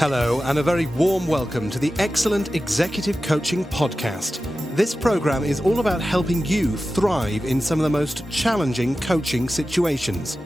Hello, and a very warm welcome to the Excellent Executive Coaching Podcast. This program is all about helping you thrive in some of the most challenging coaching situations.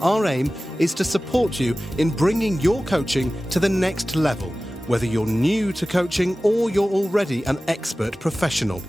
Our aim is to support you in bringing your coaching to the next level, whether you're new to coaching or you're already an expert professional.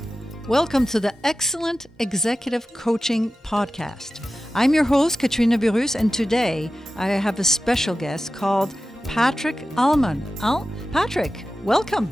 Welcome to the Excellent Executive Coaching Podcast. I'm your host, Katrina Burrus, and today I have a special guest called Patrick Allmond. Al- Patrick, welcome.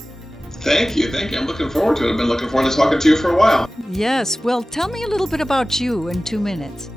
Thank you. Thank you. I'm looking forward to it. I've been looking forward to talking to you for a while. Yes. Well, tell me a little bit about you in two minutes.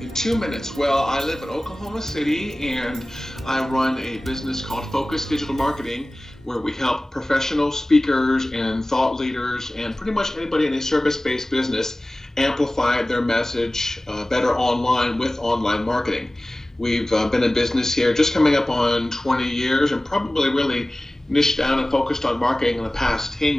In two minutes. Well, I live in Oklahoma City and I run a business called Focus Digital Marketing where we help professional speakers and thought leaders and pretty much anybody in a service based business amplify their message uh, better online with online marketing. We've uh, been in business here just coming up on 20 years and probably really niched down and focused on marketing in the past 10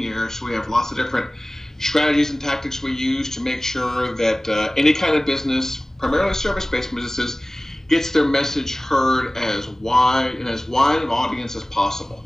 years. We have lots of different strategies and tactics we use to make sure that uh, any kind of business, primarily service based businesses, gets their message heard as wide and as wide an audience as possible.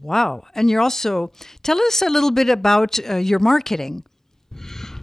Wow. And you're also, tell us a little bit about uh, your marketing.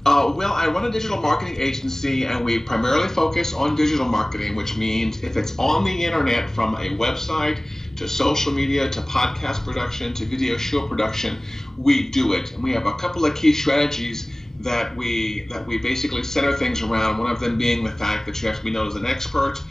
Uh, well, I run a digital marketing agency and we primarily focus on digital marketing, which means if it's on the internet from a website to social media to podcast production to video show production, we do it. And we have a couple of key strategies that we that we basically center things around. One of them being the fact that you have to be known as an expert.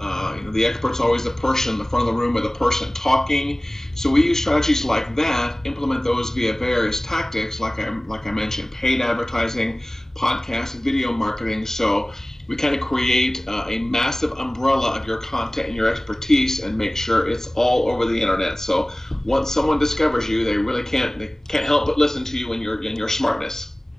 Uh, you know, the expert's always the person in the front of the room or the person talking. So we use strategies like that, implement those via various tactics, like I like I mentioned, paid advertising, podcast, video marketing. So we kind of create uh, a massive umbrella of your content and your expertise, and make sure it's all over the internet. So once someone discovers you, they really can't they can't help but listen to you and your and your smartness.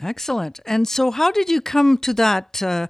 Excellent. And so, how did you come to that uh,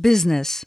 business?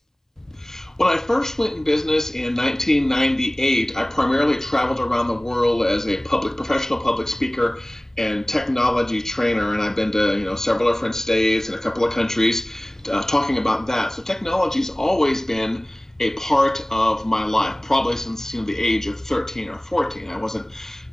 When I first went in business in 1998, I primarily traveled around the world as a public professional public speaker and technology trainer, and I've been to you know several different states and a couple of countries uh, talking about that. So technology's always been a part of my life, probably since you know the age of 13 or 14. I wasn't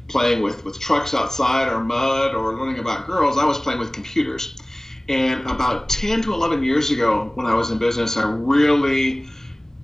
playing with with trucks outside or mud or learning about girls. I was playing with computers. And about 10 to 11 years ago, when I was in business, I really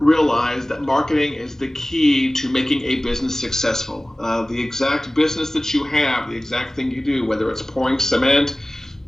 realize that marketing is the key to making a business successful. Uh, the exact business that you have, the exact thing you do, whether it's pouring cement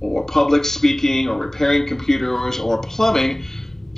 or public speaking or repairing computers or plumbing,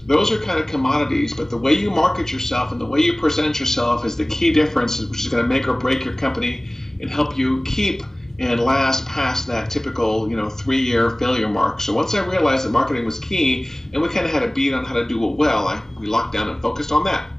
those are kind of commodities. But the way you market yourself and the way you present yourself is the key difference, which is going to make or break your company and help you keep and last past that typical, you know, three-year failure mark. So once I realized that marketing was key, and we kind of had a beat on how to do it well, I we locked down and focused on that.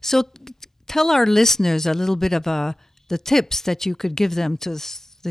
So, tell our listeners a little bit of uh, the tips that you could give them to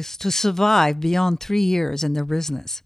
to survive beyond three years in their business.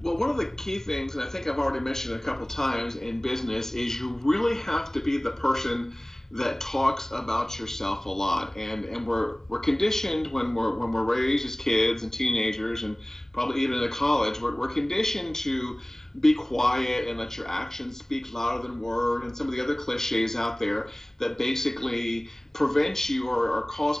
Well, one of the key things, and I think I've already mentioned a couple times in business, is you really have to be the person that talks about yourself a lot. And and we're we're conditioned when we're when we're raised as kids and teenagers and probably even in college we're, we're conditioned to be quiet and let your actions speak louder than word and some of the other cliches out there that basically prevent you or, or cause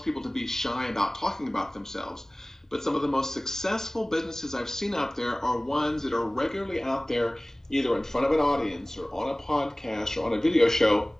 people to be shy about talking about themselves. But some of the most successful businesses I've seen out there are ones that are regularly out there either in front of an audience or on a podcast or on a video show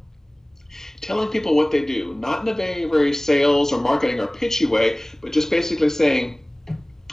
telling people what they do, not in a very, very sales or marketing or pitchy way, but just basically saying,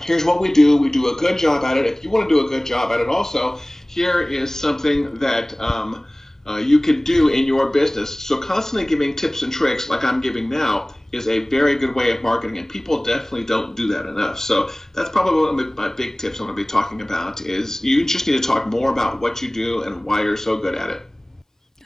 here's what we do. We do a good job at it. If you want to do a good job at it, also, here is something that um, uh, you can do in your business. So, constantly giving tips and tricks, like I'm giving now, is a very good way of marketing, and people definitely don't do that enough. So, that's probably one of my big tips I'm going to be talking about. Is you just need to talk more about what you do and why you're so good at it.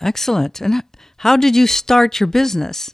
Excellent. And how did you start your business?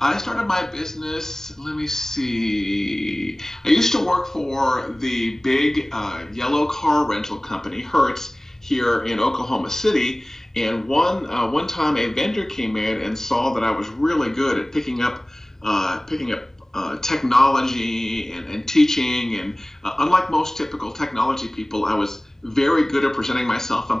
I started my business, let me see. I used to work for the big uh, yellow car rental company, Hertz, here in Oklahoma City. And one uh, one time a vendor came in and saw that I was really good at picking up uh, picking up uh, technology and, and, teaching. And uh, unlike most typical technology people, I was very good at presenting myself in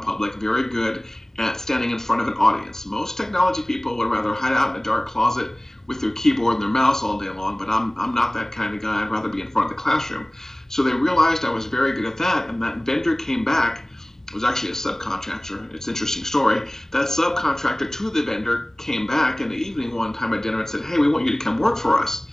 public, very good at standing in front of an audience. Most technology people would rather hide out in a dark closet with their keyboard and their mouse all day long, but I'm, I'm not that kind of guy. I'd rather be in front of the classroom. So they realized I was very good at that, and that vendor came back. It was actually a subcontractor. It's an interesting story. That subcontractor to the vendor came back in the evening one time at dinner and said, Hey, we want you to come work for us.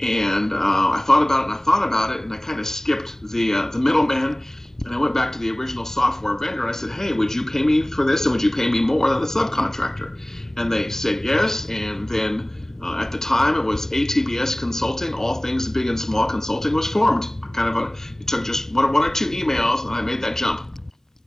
And uh, I thought about it and I thought about it, and I kind of skipped the, uh, the middleman and I went back to the original software vendor and I said, hey, would you pay me for this and would you pay me more than the subcontractor? And they said yes. And then uh, at the time, it was ATBS Consulting, All Things Big and Small Consulting was formed. Kind of a, it took just one, one or two emails and I made that jump.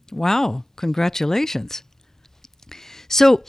Wow, congratulations. So,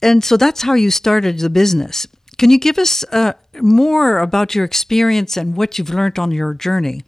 and so that's how you started the business. Can you give us uh, more about your experience and what you've learned on your journey?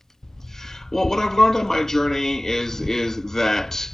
Well, what I've learned on my journey is is that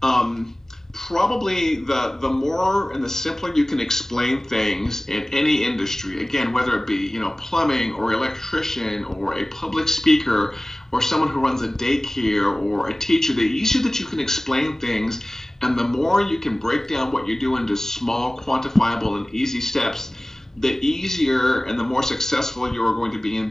um, probably the the more and the simpler you can explain things in any industry, again, whether it be you know plumbing or electrician or a public speaker or someone who runs a daycare or a teacher, the easier that you can explain things, and the more you can break down what you do into small, quantifiable, and easy steps, the easier and the more successful you are going to be in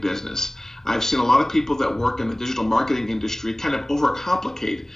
business. I've seen a lot of people that work in the digital marketing industry kind of overcomplicate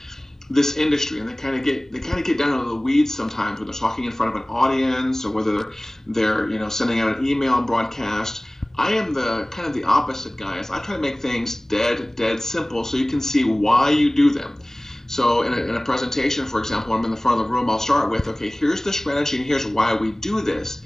this industry and they kind of get they kind of get down into the weeds sometimes when they're talking in front of an audience or whether they're, you know sending out an email and broadcast. I am the kind of the opposite guys. I try to make things dead dead simple so you can see why you do them. So in a, in a presentation for example i'm in the front of the room i'll start with okay here's the strategy and here's why we do this.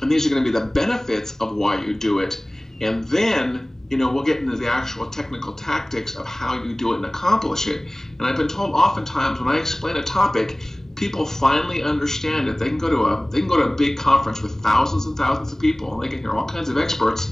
And these are going to be the benefits of why you do it. And then you know, we'll get into the actual technical tactics of how you do it and accomplish it. And I've been told oftentimes when I explain a topic, people finally understand it. They can go to a they can go to a big conference with thousands and thousands of people and they can hear all kinds of experts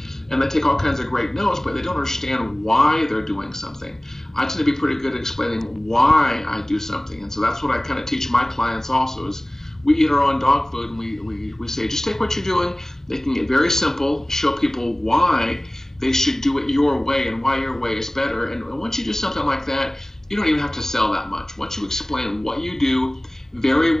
and they take all kinds of great notes, but they don't understand why they're doing something. I tend to be pretty good at explaining why I do something. And so that's what I kind of teach my clients also is we eat our own dog food and we, we, we say just take what you're doing, making it very simple, show people why they should do it your way and why your way is better. And once you do something like that, you don't even have to sell that much. Once you explain what you do very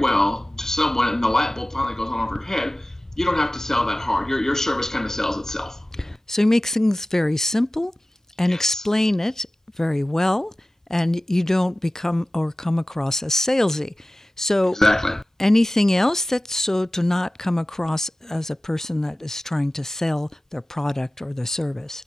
well to someone and the light bulb finally goes on over your head, you don't have to sell that hard. Your, your service kind of sells itself. So you make things very simple and yes. explain it very well, and you don't become or come across as salesy. So exactly. Anything else that's so to not come across as a person that is trying to sell their product or their service.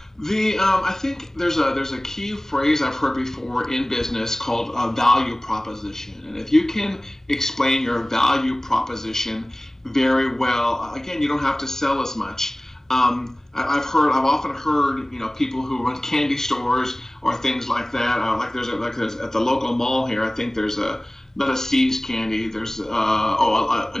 The um, I think there's a there's a key phrase I've heard before in business called a value proposition, and if you can explain your value proposition very well, again, you don't have to sell as much. Um, I've heard, I've often heard, you know, people who run candy stores or things like that. Uh, like there's a, like there's at the local mall here. I think there's a not a See's candy. There's uh, oh a, a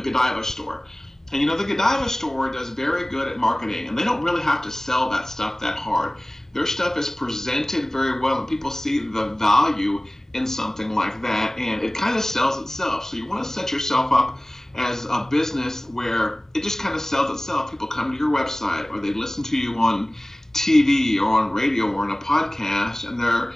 Godiva store, and you know the Godiva store does very good at marketing, and they don't really have to sell that stuff that hard. Their stuff is presented very well, and people see the value in something like that, and it kind of sells itself. So you want to set yourself up as a business where it just kind of sells itself. People come to your website or they listen to you on TV or on radio or in a podcast, and they're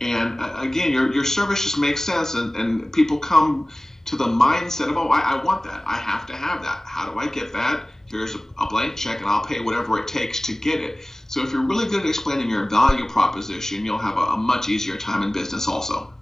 and uh, again, your your service just makes sense, and, and people come to the mindset of, oh, I, I want that. I have to have that. How do I get that? Here's a, a blank check, and I'll pay whatever it takes to get it. So if you're really good at explaining your value proposition, you'll have a, a much easier time in business also.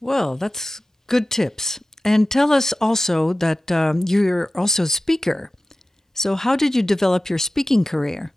Well, that's good tips. And tell us also that um, you're also a speaker. So, how did you develop your speaking career?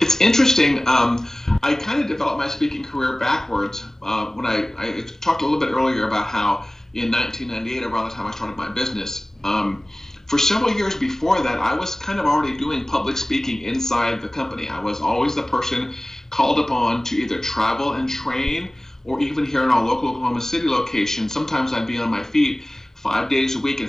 It's interesting. Um, I kind of developed my speaking career backwards. Uh, when I, I, talked a little bit earlier about how in 1998, around the time I started my business, um, for several years before that, I was kind of already doing public speaking inside the company. I was always the person called upon to either travel and train or even here in our local Oklahoma City location, sometimes I'd be on my feet five days a week in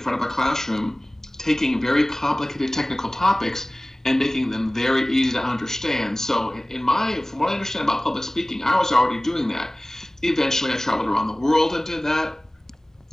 front of a classroom, taking very complicated technical topics and making them very easy to understand. So, in my, from what I understand about public speaking, I was already doing that. Eventually, I traveled around the world and did that.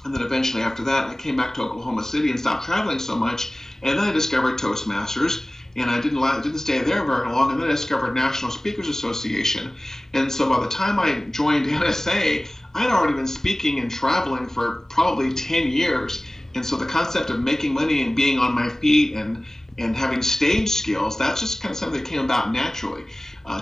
And then eventually, after that, I came back to Oklahoma City and stopped traveling so much. And then I discovered Toastmasters and I didn't didn't stay there very long, and then I discovered National Speakers Association, and so by the time I joined NSA, I'd already been speaking and traveling for probably 10 years, and so the concept of making money and being on my feet and and having stage skills, that's just kind of something that came about naturally. Uh,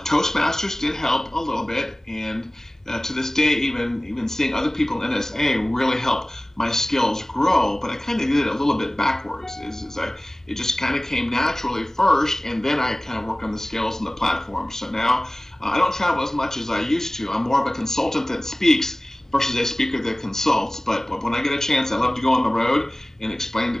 Toastmasters did help a little bit, and uh, to this day, even even seeing other people in NSA really helped my skills grow. But I kind of did it a little bit backwards. Is, is I it just kind of came naturally first, and then I kind of worked on the skills and the platform. So now uh, I don't travel as much as I used to. I'm more of a consultant that speaks versus a speaker that consults. But, but when I get a chance, I love to go on the road and explain to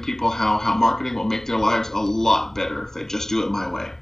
people how, how marketing will make their lives a lot better if they just do it my way.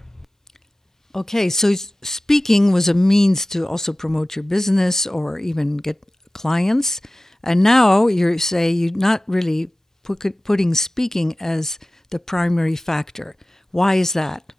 Okay, so speaking was a means to also promote your business or even get clients. And now you say you're not really put, putting speaking as the primary factor. Why is that?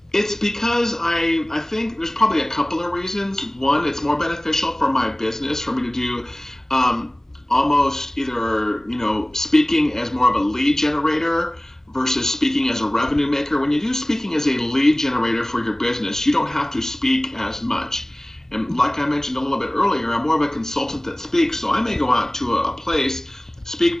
It's because I I think there's probably a couple of reasons. One, it's more beneficial for my business for me to do um, almost either you know speaking as more of a lead generator versus speaking as a revenue maker. When you do speaking as a lead generator for your business, you don't have to speak as much. And like I mentioned a little bit earlier, I'm more of a consultant that speaks. So I may go out to a, a place, speak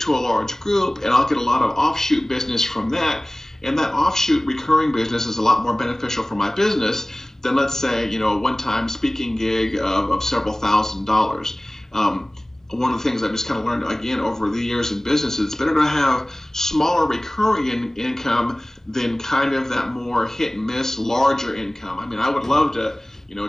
to a large group, and I'll get a lot of offshoot business from that. And that offshoot recurring business is a lot more beneficial for my business than, let's say, you know, a one time speaking gig of, of several thousand dollars. Um, one of the things I've just kind of learned again over the years in business is it's better to have smaller recurring in, income than kind of that more hit and miss larger income. I mean, I would love to, you know,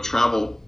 travel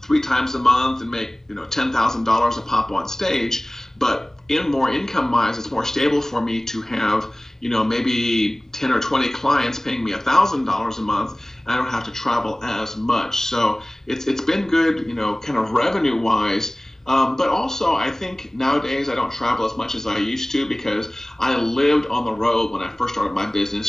three times a month and make, you know, $10,000 a pop on stage, but in more income wise, it's more stable for me to have, you know, maybe 10 or 20 clients paying me $1,000 a month. I don't have to travel as much. So it's, it's been good, you know, kind of revenue wise um, but also, I think nowadays I don't travel as much as I used to because I lived on the road when I first started my business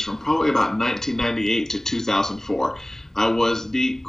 from probably about 1998 to 2004. I was the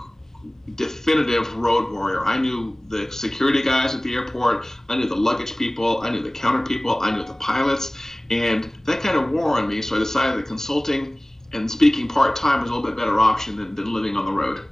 definitive road warrior. I knew the security guys at the airport, I knew the luggage people, I knew the counter people, I knew the pilots, and that kind of wore on me. So I decided that consulting and speaking part time was a little bit better option than, than living on the road.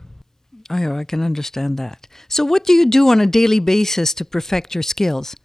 Oh, I can understand that. So, what do you do on a daily basis to perfect your skills?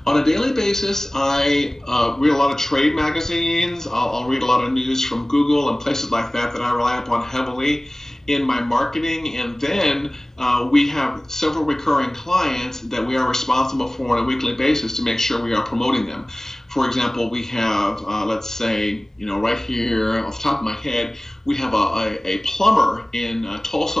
On a daily basis, I uh, read a lot of trade magazines. I'll, I'll, read a lot of news from Google and places like that that I rely upon heavily in my marketing. And then uh, we have several recurring clients that we are responsible for on a weekly basis to make sure we are promoting them. For example, we have, uh, let's say, you know, right here off the top of my head, we have a, a, a plumber in uh, Tulsa,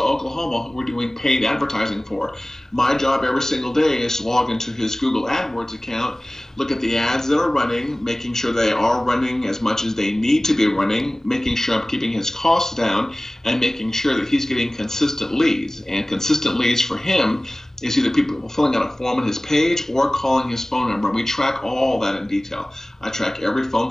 Oklahoma, who we're doing paid advertising for. My job every single day is to log into his Google AdWords account, look at the ads that are running, making sure they are running as much as they need to be running, making sure I'm keeping his costs down, and making sure that he's getting consistent leads. And consistent leads for him is either people filling out a form on his page or calling his phone number. And we track all that in detail. I track every phone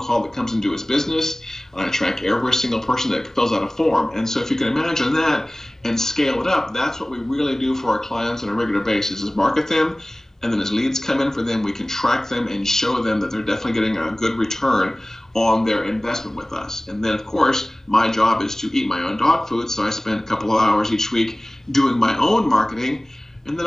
call that comes into his business, and I track every single person that fills out a form. And so if you can imagine that and scale it up, that's what we really do for our clients on a regular basis is market them. And then as leads come in for them, we can track them and show them that they're definitely getting a good return on their investment with us. And then, of course, my job is to eat my own dog food. So I spend a couple of hours each week doing my own marketing and then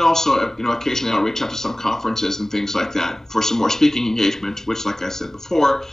also, you know, occasionally I'll reach out to some conferences and things like that for some more speaking engagement, which, like I said before,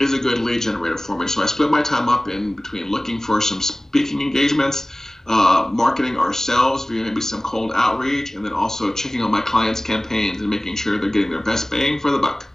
is a good lead generator for me. So I split my time up in between looking for some speaking engagements, uh, marketing ourselves via maybe some cold outreach, and then also checking on my clients' campaigns and making sure they're getting their best bang for the buck.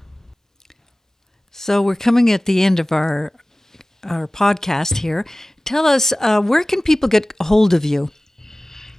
So we're coming at the end of our our podcast here. Tell us, uh, where can people get a hold of you?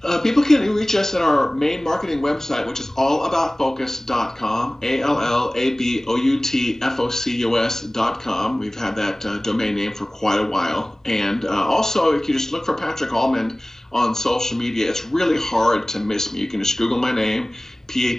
Uh, people can reach us at our main marketing website, which is allaboutfocus.com, A L L A B O U T F O C U S.com. We've had that uh, domain name for quite a while. And uh, also, if you just look for Patrick Allmond on social media, it's really hard to miss me. You can just Google my name, P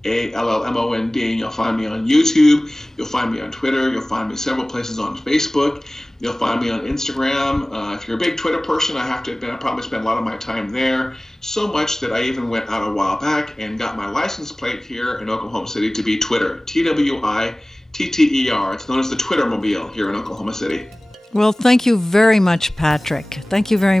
A L L M O N D, you'll find me on YouTube. You'll find me on Twitter. You'll find me several places on Facebook. You'll find me on Instagram. Uh, if you're a big Twitter person, I have to admit I probably spend a lot of my time there. So much that I even went out a while back and got my license plate here in Oklahoma City to be Twitter. T W I T T E R. It's known as the Twitter Mobile here in Oklahoma City. Well, thank you very much, Patrick. Thank you very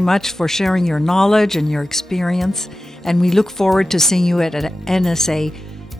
much for sharing your knowledge and your experience. And we look forward to seeing you at an NSA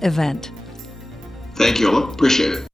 event. Thank you. I appreciate it.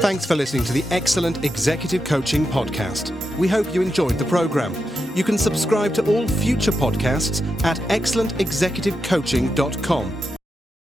Thanks for listening to the Excellent Executive Coaching Podcast. We hope you enjoyed the program. You can subscribe to all future podcasts at excellentexecutivecoaching.com